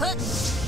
Huh.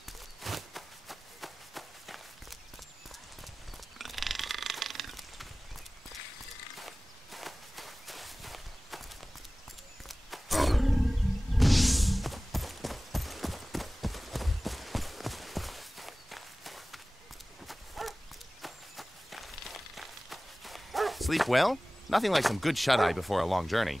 Sleep well? Nothing like some good shut-eye before a long journey.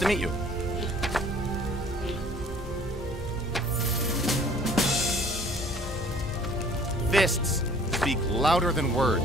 To meet you. Fists speak louder than words.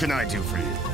Can I do for you?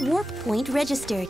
Warp point registered.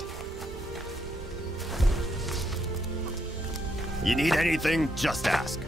You need anything, just ask.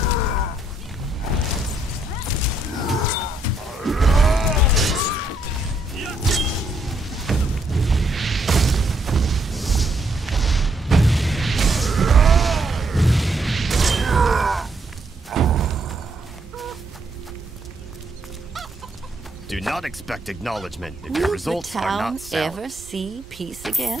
Not expect acknowledgement if Will your the results are not sound. ever see peace again?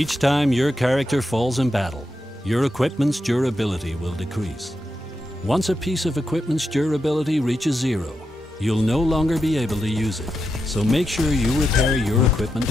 Each time your character falls in battle, your equipment's durability will decrease. Once a piece of equipment's durability reaches zero, you'll no longer be able to use it. So make sure you repair your equipment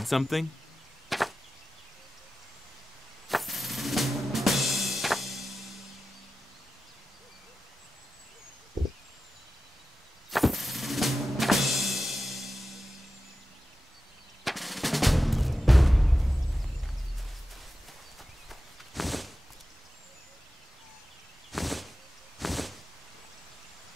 need something?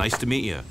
Nice to meet you.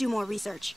Do more research.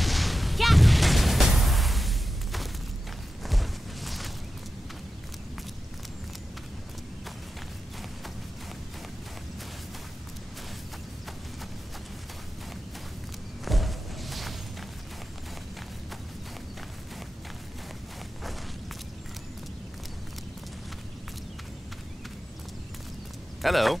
Hello.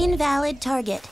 Invalid target.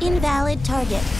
Invalid target.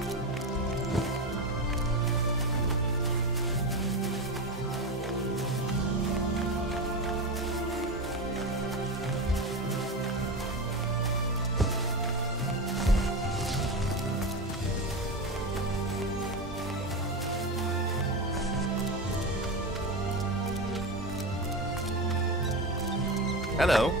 Hello.